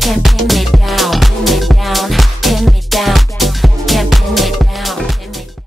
You can't